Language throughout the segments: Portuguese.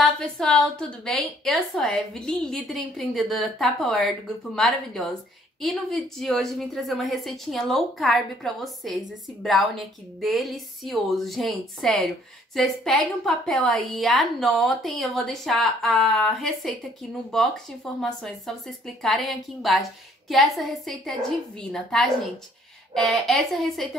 Olá pessoal, tudo bem? Eu sou a Evelyn, líder empreendedora Tupperware do grupo Maravilhoso e no vídeo de hoje vim trazer uma receitinha low carb pra vocês, esse brownie aqui delicioso, gente, sério. Vocês peguem um papel aí, anotem, eu vou deixar a receita aqui no box de informações, é só vocês clicarem aqui embaixo, que essa receita é divina, tá gente? É, essa receita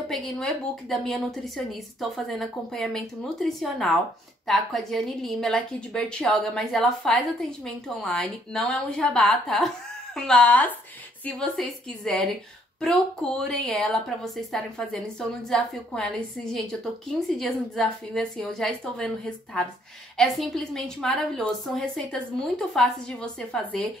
eu peguei no e-book da minha nutricionista. Estou fazendo acompanhamento nutricional, tá? Com a Diane Lima, ela é aqui de Bertioga, mas ela faz atendimento online. Não é um jabá, tá? Mas, se vocês quiserem, procurem ela para vocês estarem fazendo. Estou no desafio com ela e assim, gente, eu tô 15 dias no desafio e assim, eu já estou vendo resultados. É simplesmente maravilhoso. São receitas muito fáceis de você fazer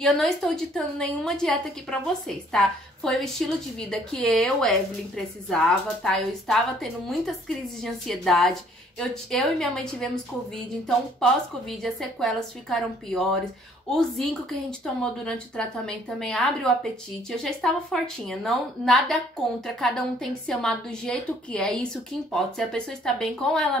e eu não estou ditando nenhuma dieta aqui para vocês, tá? Foi o estilo de vida que eu, Evelyn, precisava, tá? Eu estava tendo muitas crises de ansiedade. Eu, eu e minha mãe tivemos Covid, então pós-Covid as sequelas ficaram piores. O zinco que a gente tomou durante o tratamento também abre o apetite. Eu já estava fortinha, não nada contra. Cada um tem que ser amado do jeito que é, isso que importa. Se a pessoa está bem com ela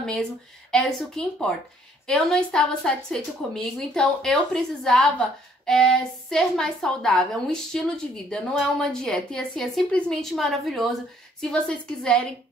mesma, é isso que importa. Eu não estava satisfeita comigo, então eu precisava é, ser mais saudável, é um estilo de vida, não é uma dieta. E assim, é simplesmente maravilhoso. Se vocês quiserem,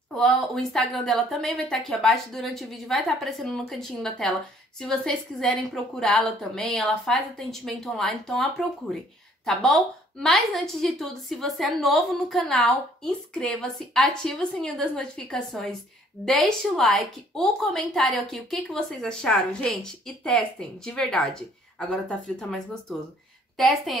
o, Instagram dela também vai estar aqui abaixo. Durante o vídeo vai estar aparecendo no cantinho da tela. Se vocês quiserem procurá-la também, ela faz atendimento online, então a procurem, tá bom? Mas antes de tudo, se você é novo no canal, inscreva-se, ative o sininho das notificações, deixe o like, o comentário aqui, o que, que vocês acharam, gente, e testem, de verdade. Agora tá frio, tá mais gostoso. Testem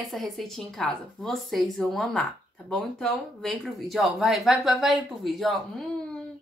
essa receitinha em casa, vocês vão amar, tá bom? Então, vem pro vídeo, ó, vai, vai, vai, vai pro vídeo, ó. Hum,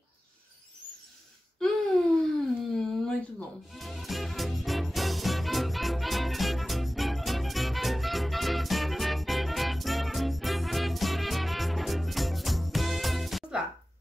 hum, muito bom.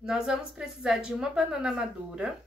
Nós vamos precisar de uma banana madura,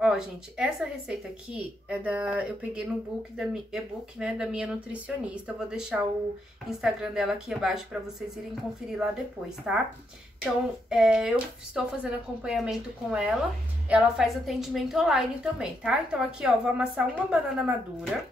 Ó, gente, essa receita aqui é da... Eu peguei no book da e-book, né, da minha nutricionista. Eu vou deixar o Instagram dela aqui abaixo pra vocês irem conferir lá depois, tá? Então, é, eu estou fazendo acompanhamento com ela. Ela faz atendimento online também, tá? Então, aqui, ó, vou amassar uma banana madura.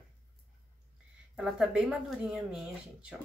Ela tá bem madurinha minha, gente, ó.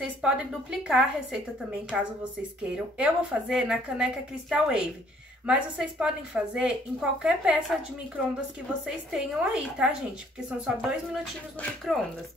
Vocês podem duplicar a receita também, caso vocês queiram. Eu vou fazer na caneca Crystal Wave. Mas vocês podem fazer em qualquer peça de micro-ondas que vocês tenham aí, tá, gente? Porque são só dois minutinhos no micro-ondas.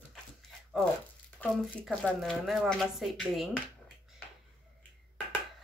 Ó, como fica a banana, eu amassei bem.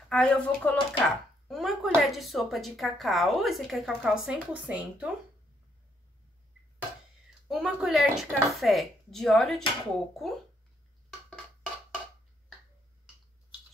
Aí eu vou colocar uma colher de sopa de cacau, esse aqui é cacau 100%. Uma colher de café de óleo de coco.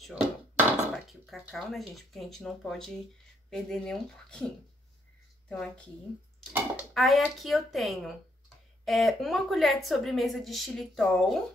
Deixa eu raspar aqui o cacau, né, gente? Porque a gente não pode perder nem um pouquinho. Então, aqui. Aí, aqui eu tenho é, uma colher de sobremesa de xilitol.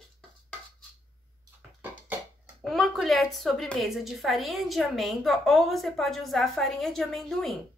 Uma colher de sobremesa de farinha de amêndoa ou você pode usar farinha de amendoim.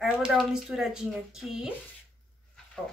Aí, eu vou dar uma misturadinha aqui. Ó.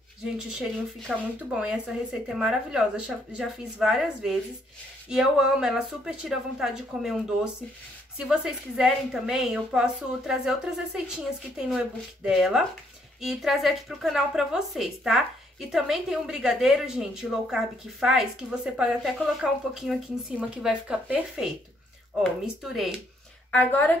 Gente, o cheirinho fica muito bom e essa receita é maravilhosa. Já, já fiz várias vezes e eu amo, ela super tira a vontade de comer um doce. Se vocês quiserem também, eu posso trazer outras receitinhas que tem no e-book dela e trazer aqui pro canal pra vocês, tá? E também tem um brigadeiro, gente, low carb que faz, que você pode até colocar um pouquinho aqui em cima que vai ficar perfeito. Ó, misturei. Agora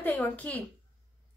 tenho aqui,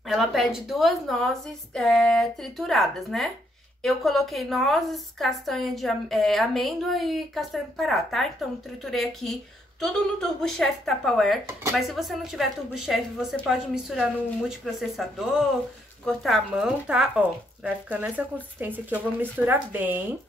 ela pede duas nozes é, trituradas, né? Eu coloquei nozes, castanha de é, amêndoa e castanha do pará, tá? Então, triturei aqui tudo no Turbo Chef Tupperware, mas se você não tiver Turbo Chef, você pode misturar no multiprocessador, cortar a mão, tá? Ó, vai ficando essa consistência aqui, eu vou misturar bem,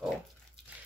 ó.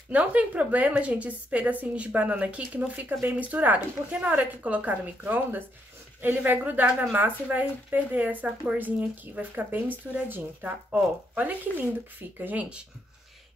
Não tem problema, gente, esses pedacinhos de banana aqui que não fica bem misturado, porque na hora que colocar no micro-ondas, ele vai grudar na massa e vai perder essa corzinha aqui, vai ficar bem misturadinho, tá? Ó, olha que lindo que fica, gente.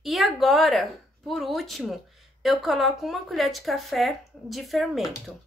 E agora, por último, eu coloco uma colher de café de fermento.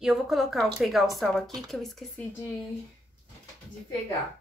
E eu vou colocar, vou pegar o sal aqui, que eu esqueci de, de pegar.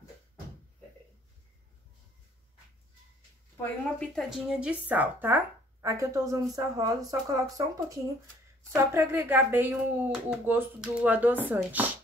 Põe uma pitadinha de sal, tá? Aqui eu tô usando sal rosa, só coloco só um pouquinho, só pra agregar bem o, o gosto do adoçante,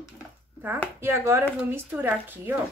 tá? E agora eu vou misturar aqui, ó.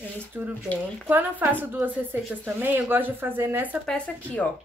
Eu misturo bem. Quando eu faço duas receitas também, eu gosto de fazer nessa peça aqui, ó.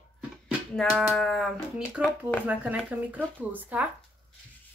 Na Micro Plus, na caneca Micro Plus, tá?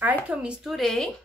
Aí que eu misturei,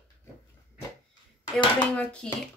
eu venho aqui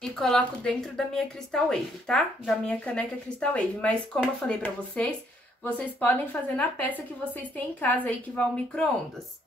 e coloco dentro da minha Crystal Wave, tá? Da minha caneca Crystal Wave. Mas como eu falei pra vocês, vocês podem fazer na peça que vocês têm em casa aí, que vai ao micro-ondas.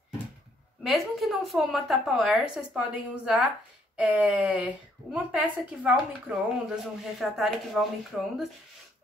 Mesmo que não for uma Tupperware, vocês podem usar é, uma peça que vá ao micro-ondas, um refratário que vá ao micro-ondas,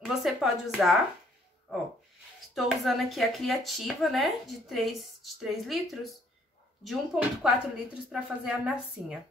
você pode usar, ó, estou usando aqui a criativa, né, de 3, de 3 litros, de 1.4 litros para fazer a massinha.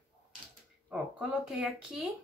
Ó, coloquei aqui,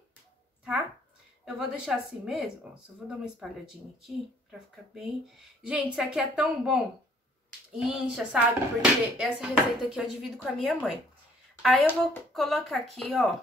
tá? Eu vou deixar assim mesmo, ó, só vou dar uma espalhadinha aqui pra ficar bem... Gente, isso aqui é tão bom, incha, sabe? Porque essa receita aqui eu divido com a minha mãe. Aí eu vou colocar aqui, ó.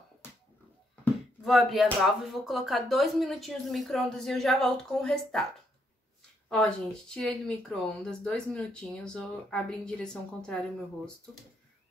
Vou abrir a válvula e vou colocar dois minutinhos no micro-ondas e eu já volto com o restado. Ó, gente, tirei do micro-ondas, dois minutinhos, eu abri em direção contrária ao meu rosto.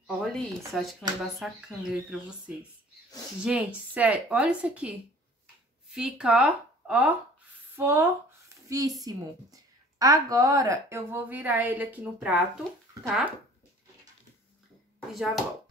Olha isso, acho que vai embaçar a câmera aí pra vocês. Gente, sério, olha isso aqui. Fica, ó, ó, fofíssimo. Agora, eu vou virar ele aqui no prato, tá? E já volto.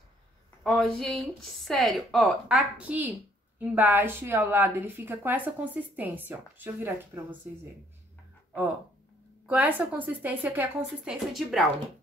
Ó, gente, sério, ó, aqui embaixo e ao lado ele fica com essa consistência, ó. Deixa eu virar aqui pra vocês verem. Ó, com essa consistência que é a consistência de brownie.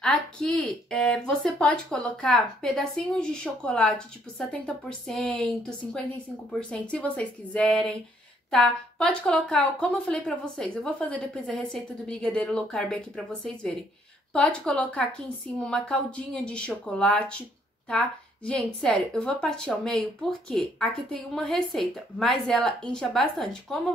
Aqui, é, você pode colocar pedacinhos de chocolate, tipo 70%, 55%, se vocês quiserem, tá? Pode colocar, como eu falei pra vocês, eu vou fazer depois a receita do brigadeiro low carb aqui pra vocês verem. Pode colocar aqui em cima uma caldinha de chocolate, tá? Gente, sério, eu vou partir ao meio porque aqui tem uma receita, mas ela incha bastante. Como eu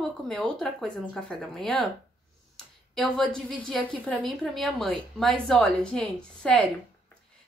vou comer outra coisa no café da manhã, eu vou dividir aqui pra mim e pra minha mãe. Mas olha, gente, sério,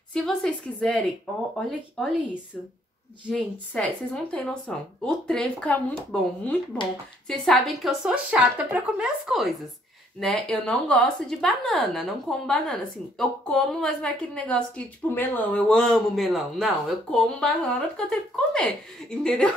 se vocês quiserem, ó, olha, olha isso. Gente, sério, vocês não têm noção. O trem fica muito bom, muito bom. Vocês sabem que eu sou chata pra comer as coisas né? Eu não gosto de banana, não como banana, assim. Eu como, mas não é aquele negócio que, tipo, melão, eu amo melão. Não, eu como banana porque eu tenho que comer, entendeu?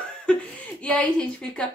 E aí, gente, fica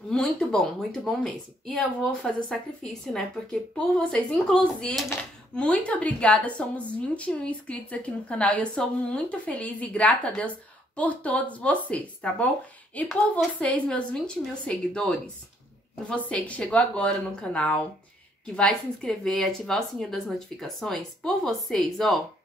muito bom, muito bom mesmo. E eu vou fazer o sacrifício, né? Porque por vocês, inclusive, muito obrigada. Somos 20 mil inscritos aqui no canal e eu sou muito feliz e grata a Deus por todos vocês, tá bom? E por vocês, meus 20 mil seguidores, você que chegou agora no canal, que vai se inscrever, ativar o sininho das notificações, por vocês, ó,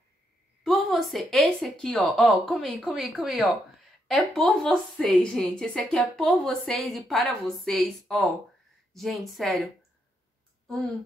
por você, esse aqui, ó, ó, comigo, comigo, comigo, ó, é por vocês, gente, esse aqui é por vocês e para vocês, ó, gente, sério, hum,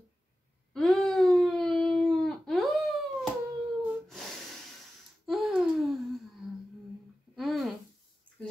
hum, hum, hum, hum,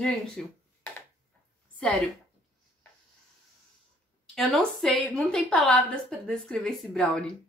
gente, sério, eu não sei, não tem palavras para descrever esse brownie.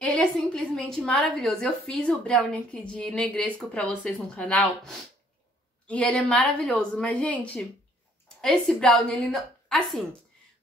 Ele é simplesmente maravilhoso. Eu fiz o brownie aqui de negresco para vocês no canal. E ele é maravilhoso. Mas, gente, esse brownie, ele não... Assim,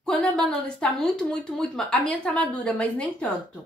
quando a banana está muito, muito, muito... A minha tá madura, mas nem tanto.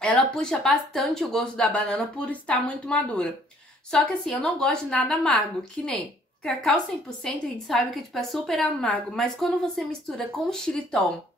Ela puxa bastante o gosto da banana por estar muito madura. Só que assim, eu não gosto de nada amargo, que nem Cacau 100% a gente sabe que tipo, é super amargo, mas quando você mistura com xilitol,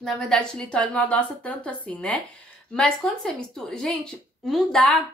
na verdade xilitol não adoça tanto assim, né? Mas quando você mistura, gente, não dá,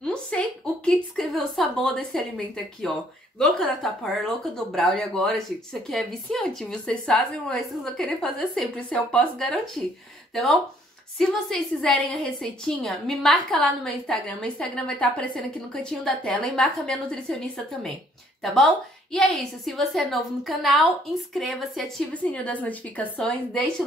não sei o que descrever o sabor desse alimento aqui, ó. Louca da tapar, louca do brownie agora, gente, isso aqui é viciante, vocês fazem, mas vocês vão querer fazer sempre, isso eu posso garantir, tá bom? Se vocês fizerem a receitinha, me marca lá no meu Instagram. Meu Instagram vai estar aparecendo aqui no cantinho da tela e marca minha nutricionista também, tá bom? E é isso, se você é novo no canal, inscreva-se, ative o sininho das notificações, deixe o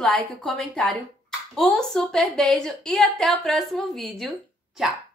like, o comentário. Um super beijo e até o próximo vídeo. Tchau!